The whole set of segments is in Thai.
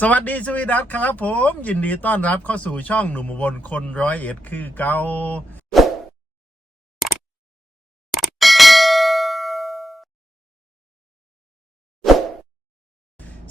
สวัสดีสวีดัสครับผมยินดีต้อนรับเข้าสู่ช่องหนุ่มอุบนคนร้อยเอ็ดคือเกา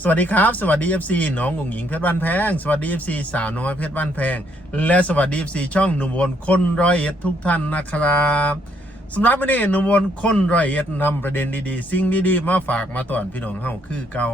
สวัสดีครับ สวัสดี FC น้องอุ๋งหญิงเพชรบ้านแพง สวัสดี FC สาวน้อยเพชรบ้านแพง และสวัสดี FC ช่องหนุ่มอุบนคนร้อยเอ็ดทุกท่านนะครับสำหรับวันนี้หนุ่มอุบนคนร้อยเอ็ดนำประเด็นดีๆ สิ่งดีๆ มาฝากมาตอนพี่น้องเฮาคือเกา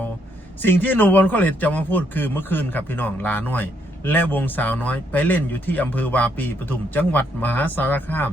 สิ่งที่หนุ่มวนข้อเลดจะมาพูดคือเมื่อคืนครับพี่น้องลาน้อย และวงสาวน้อยไปเล่นอยู่ที่อำเภอวาปีปทุม จังหวัดมหาสารคาม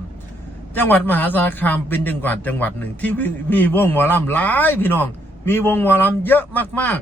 จังหวัดมหาสารคามเป็นจังหวัดจังหวัดหนึ่งที่มีวงหมอลำหลายพี่น้อง มีวงหมอลำเยอะมาก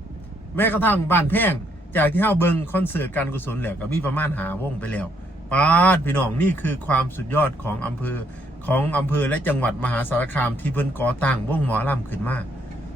ๆ แม้กระทั่งบ้านแพงจากที่เฮาเบิงคอนเสิร์ตการกุศลแล้วก็มีประมาณหาวงไปแล้วปาดพี่น้องนี่คือความสุดยอดของอำเภอของอำเภอและจังหวัดมหาสารคามที่เพิ่นก่อตั้งวงหมอลำขึ้นมา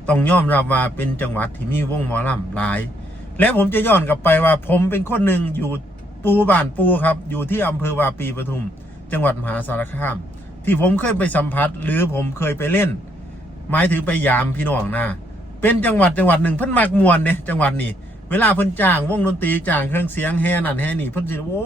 ต้องยอมรับว่าเป็นจังหวัดที่มีวงหมอลำหลาย และผมจะย้อนกลับไปว่าผมเป็นคนหนึ่งอยู่ปูบ้านปูครับ อยู่ที่อำเภอวาปีปทุม จังหวัดมหาสารคาม ที่ผมเคยไปสัมผัสหรือผมเคยไปเล่น หมายถึงไปยามพี่น้องนะเป็นจังหวัดจังหวัดหนึ่งเพิ่นมากมวนเนี่ยจังหวัดนี้เวลาเพิ่นจ้างวงดนตรีจ้างเครื่องเสียงแห่นั่นแห่นี่เพิ่นสิโอ้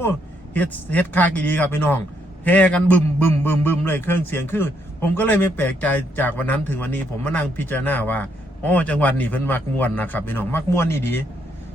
เฮ็ดเฮ็ดคากี่ดีครับพี่น้อง แห่กันบึมบึมบึมบึมเลยเครื่องเสียงคือ ผมก็เลยไม่แปลกใจจากวันนั้นถึงวันนี้ผมมานั่งพิจารณาว่าอ๋อจังหวัดนี่เพิ่นมักม่วนนะครับพี่น้องมักม่วนนี่ดี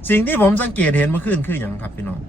สิ่งที่ผมสังเกตเห็นเมื่อคืนคืออย่างครับพี่น้อง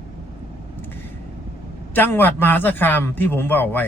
จังหวัดมหาสารคามที่ผมบอกไว้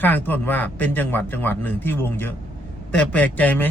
ข้างต้นว่าเป็นจังหวัดจังหวัดหนึ่งที่วงเยอะ แต่แปลกใจไหม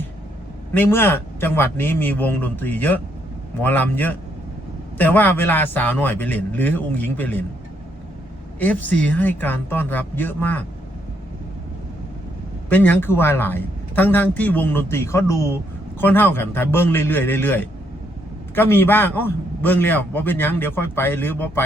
ในเมื่อจังหวัดนี้มีวงดนตรีเยอะ หมอลำเยอะ แต่ว่าเวลาสาวหน่อยไปเล่น หรือองค์หญิงไปเล่น FC ให้การต้อนรับเยอะมาก เป็นหยังคือว่าหลาย ทั้งๆทที่วงดนตรีเขาดูค่อนเท่ากันแต่เบิ้งเรื่อยๆเรื่อยๆก็มีบ้างอ๋อเบิ้งแล้วว่าเป็นยังเดี๋ยวค่อยไป หรือว่าไป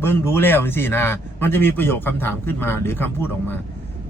เบิ้งรู้แล้วสินะมันจะมีประโยคคำถามขึ้นมา หรือคำพูดออกมา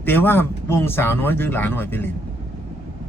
แต่ว่าวงสาวน้อยหรือหลาหน่อยไปเล่น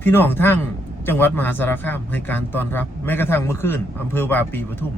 พี่น้องทั้งจังหวัดมหาสารคามให้การต้อนรับ แม้กระทั่งเมื่อคืนอำเภอวาปีปทุม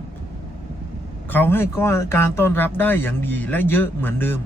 เขาให้ก็การต้อนรับได้อย่างดีและเยอะเหมือนเดิม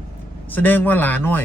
แสดงว่าหลาน้อย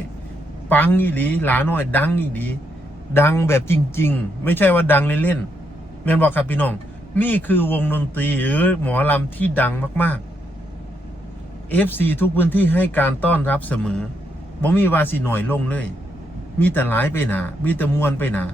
ปังอีหลีหลาน้อย ดังอีหลีดังแบบจริง ๆ ไม่ใช่ว่าดังเล่นๆแม่นบอกครับพี่น้อง นี่คือวงดนตรีหรือหมอลำที่ดังมากๆ FC ทุกพื้นที่ให้การต้อนรับเสมอบ่มีวาสิหน่อยลงเลย มีแต่หลายไปหนา มีแต่มวนไปหนา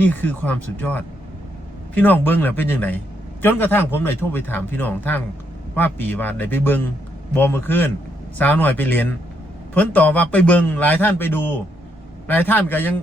นี่คือความสุดยอด พี่น้องเบิ้งแล้วเป็นยังไงจนกระทั่งผมได้โทรไปถามพี่น้องทั้ง ว่าปีว่าได้ไปเบิงบอมาขึ้นสาวหน่อยไปเรียนเพิ่นต่อว่าไปเบิงหลายท่านไปดูหลายท่านก็ยัง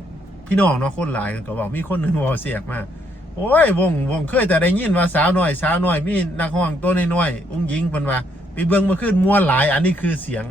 พี่น้องเนาะคนหลายก็บอกมีคนหนึ่งวอเสียกมาโอ้ยวงวงเคยแต่ได้ยินว่าสาวน้อยสาวน้อยมีนักห้องตัวน้อยๆอุ้งยิงเพิ่นว่าไปเบิงมาขึ้นม้วหลาย อันนี้คือเสียง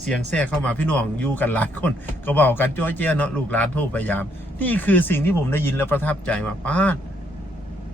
เสียงแทรกเข้ามาพี่น้องอยู่กันหลายคนก็บอกกันจ้อยเจ้เนาะลูกหลานโทรไปยาม นี่คือสิ่งที่ผมได้ยินแล้วประทับใจว่าป้าด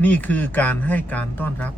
นี่คือการให้การต้อนรับ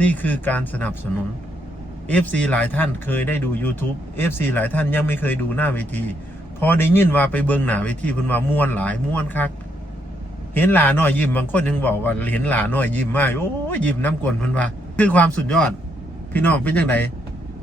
นี่คือการสนับสนุน FC หลายท่านเคยได้ดู YouTube FC หลายท่านยังไม่เคยดูหน้าเวที พอได้ยินว่าไปเบิงหน้าเวทีเพิ่นว่าม่วนหลายม่วนคัก เห็นหลาน้อยยิ้มบางคนยังบอกว่าเห็นหลาน้อยยิ้มมากโอ้ยิ้มน้ำกลนเพิ่นว่า คือความสุดยอด พี่น้องเป็นยังไง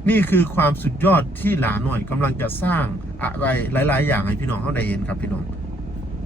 นี่คือความสุดยอดที่หลาน้อยกำลังจะสร้างอะไรหลาย ๆ อย่างให้พี่น้องเขาได้เห็นครับพี่น้อง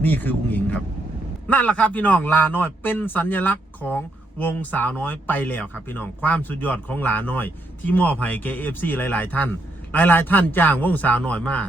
นี่คือองค์หญิงครับ นั่นแหละครับพี่น้องลาน้อยเป็นสัญลักษณ์ของ วงสาวน้อยไปแล้วครับพี่น้องความสุดยอดของหลาน้อย ที่มอบให้แกเอฟซีหลาย ๆ ท่าน หลาย ๆ ท่านจ้างวงสาวน้อยมา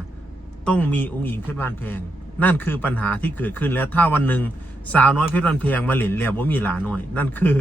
ต้องมีองค์หญิงเพชรบ้านแพง นั่นคือปัญหาที่เกิดขึ้นแล้วถ้าวันหนึ่งสาวน้อยเพชรบ้านแพงมาเล่นแล้วว่ามีหลาน้อย นั่นคือ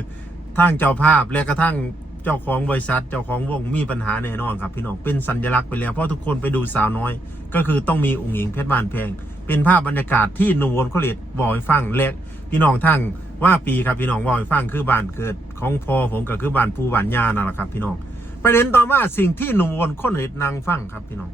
ทางเจ้าภาพและกระทั่งเจ้าของบริษัทเจ้าของวงมีปัญหาแน่นอนครับพี่น้องเป็นสัญลักษณ์ไปแล้วเพราะทุกคนไปดูสาวน้อย ก็คือต้องมีองค์หญิงเพชรบ้านแพง เป็นภาพบรรยากาศที่หนุ่มวนเขาเลดบอกให้ฟังและพี่น้องทั้ง ว่าปีครับพี่น้องบอกให้ฟังคือบ้านเกิดของพ่อผมก็คือบ้านปูบ้านยานั่นแหละครับพี่น้องประเด็นต่อมาสิ่งที่หนุ่มวนคนเลดนางฟังครับพี่น้อง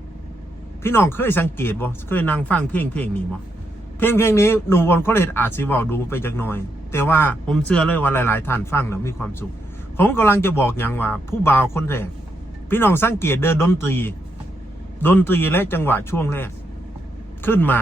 พี่น้องเคยสังเกตบ่เคยนางฟังเพลงเพลงนี้บ่เพลงเพลงนี้หนุ่มวนเขาเลดอาจสิบอกดูไปจากหน่อย แต่ว่าผมเชื่อเลยว่าหลาย ๆ ท่านฟังแล้วมีความสุข ผมกำลังจะบอกอย่างว่า ผู้บ่าวคนแรกพี่น้องสังเกตเดินดนตรี ดนตรีและจังหวะช่วงแรก ขึ้นมา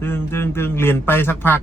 ตึงตึงตึงเรียนไปสักพัก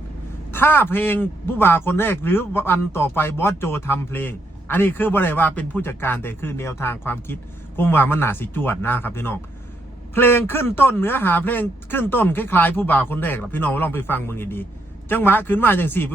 ถ้าเพลงผู้บ่าวคนแรกหรือวันต่อไปบอสโจทำเพลง อันนี้คือบ่ได้ว่าเป็นผู้จัดการแต่คือแนวทางความคิดผมว่ามันหนาสิจวดนะครับพี่น้องเพลงขึ้นต้นเนื้อหาเพลงขึ้นต้นคล้ายๆผู้บ่าวคนแรกล่ะพี่น้องลองไปฟังมึงดีๆจังหวะขึ้นมาจังสี่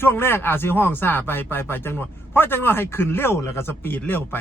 ช่วงแรกอาจสิห้องซาไปไปไปจังหวะเพราะจังหวะให้ขึ้นเร็วแล้วก็สปีดเร็วไป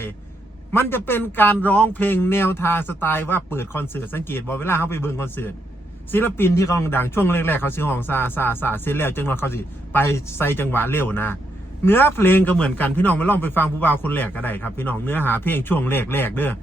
มันจะเป็นการร้องเพลงแนวทางสไตล์ว่าเปิดคอนเสิร์ตสังเกตบอกเวลาเขาไปเบิ่งคอนเสิร์ต ศิลปินที่กำลังดังช่วงแรกๆเขาสิห้องซาซาซาเสร็จแล้วจังหวะเขาสิไปใส่จังหวะเร็วนะเนื้อเพลงก็เหมือนกันพี่น้องมาลองไปฟังผู้บ่าวคนแรกก็ได้ครับพี่น้องเนื้อหาเพลงช่วงแรกๆเด้อ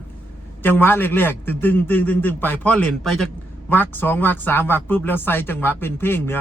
จังหวะแรกๆตึงตึงตึงตึงตึงไปพ่อเล่นไปจากวักสองวักสามวักปุ๊บแล้วใส่จังหวะเป็นเพลงเนื้อ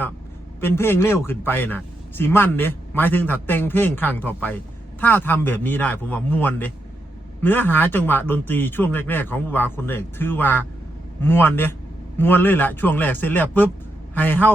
เป็นเพลงเร็วขึ้นไปนะสีมั่นเด้หมายถึงถ้าแต่งเพลงข้างต่อไป ถ้าทำแบบนี้ได้ผมว่ามวนเด้เนื้อหาจังหวะดนตรีช่วงแรกๆ ของผู้บ่าวคนแรกถือว่ามวนเด้ มวนเลยแหละช่วงแรกเสร็จแล้วปุ๊บให้เฮ้า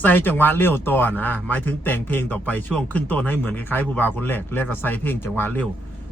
ใส่จังหวะเร็วต่อนะหมายถึงแต่งเพลงต่อไปช่วงขึ้นต้นให้เหมือนคล้ายๆผู้บ่าวคนแรกแล้วก็ใส่เพลงจังหวะเร็ว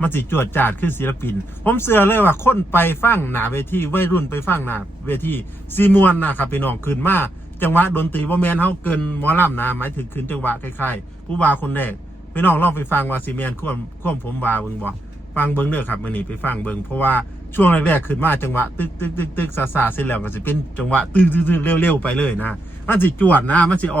มันสิจวดจาดขึ้นศิลปิน ผมเสือเลยว่าคนไปฟังหนาเวทีวัยรุ่นไปฟังหนาเวทีซีมวนนะครับพี่น้องขึ้นมาจังหวะดนตรีว่าแมนเฮาเกินมอลำนะหมายถึงขึ้นจังหวะคล้ายๆผู้บ่าวคนแรกพี่น้องลองไปฟังว่าซีแมนควมควมผมบ่าเบิ่งบ่ ฟังเบิ้งเด้อครับมื่อนี้ไปฟังเบิ้งเพราะว่าช่วงแรกๆขึ้นมาจังหวะตึกตึกตึกตึกซาซาเสร็จแล้วก็จะเป็นจังหวะตึกตึกตึกเร็วๆไปเลยนะมันสิจวดนะมันสิอ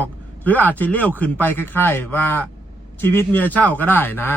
อก หรืออาจจะเร็วขึ้นไปคล้ายๆว่าชีวิตเมียเช่าก็ได้นะ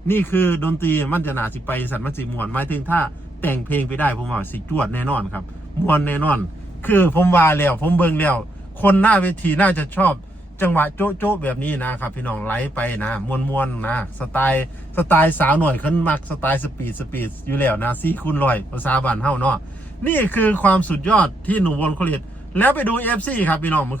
นี่คือดนตรีมันจะหนาสิไปสันมันสิมวนหมายถึงถ้าแต่งเพลงไปได้ผมว่าสิจวดแน่นอนครับมวนแน่นอน คือผมว่าแล้วผมเบิ้งแล้วคนหน้าเวทีน่าจะชอบ จังหวะโจ๊ะโจ๊ะแบบนี้นะครับพี่น้องไลฟ์ไปนะมวนมวนนะสไตล์สไตล์สาวหน่อยขึ้นมักสไตล์สปีดสปีดอยู่แล้วนะซี่คุณลอยภาษาบ้านเฮาเนาะนี่คือความสุดยอดที่หนุ่มวนโคเรียดแล้วไปดูเอฟซีครับพี่น้องเมื่อ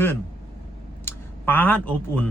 คืนปาดอบอุ่น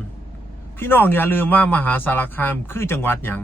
พี่น้องอย่าลืมว่ามหาสารคามคือจังหวัดอย่าง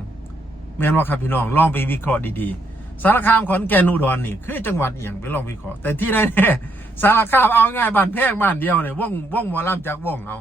แม่นว่าครับพี่น้องลองไปวิเคราะห์ดีๆ สารคามขอนแก่นอุดรนี่คือจังหวัดอย่างไปลองวิเคราะห์แต่ที่แน่ๆสารคามเอาง่ายบ้านแพงบ้านเดียวเนี่ยว่องว่องหมอลำจากว่องเอา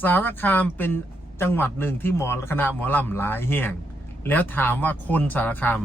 สารคามเป็นจังหวัดหนึ่งที่หมอคณะหมอลำหลายแห่ง แล้วถามว่าคนสารคาม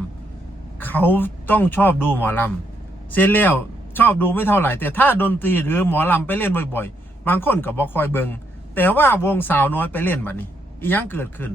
เขาต้องชอบดูหมอลำเซเลียวชอบดูไม่เท่าไหร่ แต่ถ้าดนตรีหรือหมอลำไปเล่นบ่อยๆ บางคนกับบอคอยเบิงแต่ว่าวงสาวน้อยไปเล่นแบบนี้อีหยังเกิดขึ้น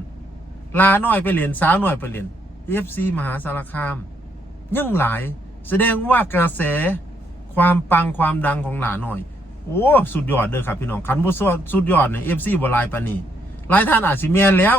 ลาน้อยไปเล่นสาวน้อยไปเล่นเอฟซีมหาสารคาม ยังหลาย แสดงว่ากระแสความปังความดังของหลาน้อย โอ้สุดยอดเด้อครับพี่น้องคันบุสสุดยอดเนี่ยเอฟซีบหลายปานีหลายท่านอาจสิเมียนแล้ว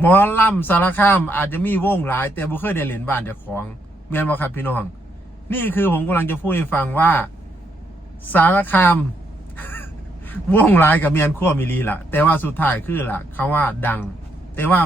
หมอลำสารคามอาจจะมีวงหลาย แต่บ่เคยได้เล่นบ้านจ้าของเมียนบ่ครับพี่น้อง นี่คือผมกำลังจะพูดให้ฟังว่าสารคามวงหลายกับเมียนขั้วมิลีล่ะแต่ว่าสุดท้ายคือล่ะคาว่าดัง แต่ว่า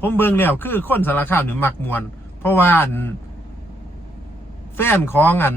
ผมเบิ่งแล้วคือคนสารคามนี่มักมวน เพราะว่าแฟนของอัน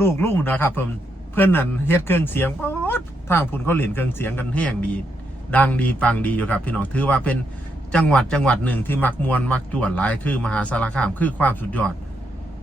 ลูกลุงนะครับเพิ่นเพื่อนนั่นเฮ็ดเครื่องเสียงป๊อดทางพุ่นเขาเล่นเครื่องเสียงกันแห้งดี ดังดีปังดีอยู่ครับ พี่น้องถือว่าเป็นจังหวัดจังหวัดหนึ่งที่มักมวนมักจวดหลายคือมหาสารคามคือความสุดยอด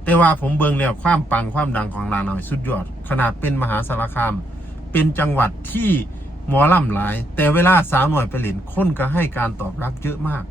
แต่ว่าผมเบิ่งแล้วความปังความดังของลาหน่อยสุดยอด ขนาดเป็นมหาสารคาม เป็นจังหวัดที่หมอล่ำหลาย แต่เวลาสาวหน่อยไปเล่นคนก็ให้การตอบรับเยอะมาก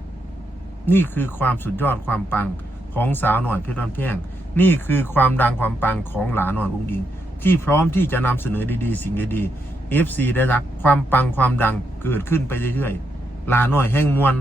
นี่คือความสุดยอดความปังของสาวหน่อยเพชรบ้านแพงนี่คือความดังความปังของหลาหน่อยอุ้งอิง ที่พร้อมที่จะนำเสนอดีๆ สิ่งดีๆ FC ได้รักความปังความดังเกิดขึ้นไปเรื่อยๆ ลาหน่อยแห้งมวล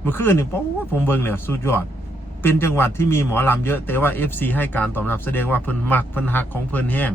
เมื่อคืนนี่โอ้ผมเบิ่งเนี่ยสุดยอด เป็นจังหวัดที่มีหมอลำเยอะ แต่ว่า FC ให้การตอบรับแสดงว่าเพิ่นมักเพิ่นฮักของเพิ่นแห้ง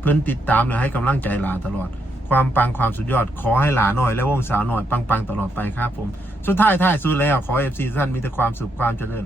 เพิ่นติดตามและให้กำลังใจลาตลอด ความปังความสุดยอด ขอให้หลาหน่อย และวงสาวหน่อยปังๆตลอดไปครับผมสุดท้ายท้ายสุดแล้วขอ FC ท่านมีแต่ความสุขความเจริญ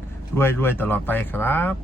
รวยๆตลอดไปครับ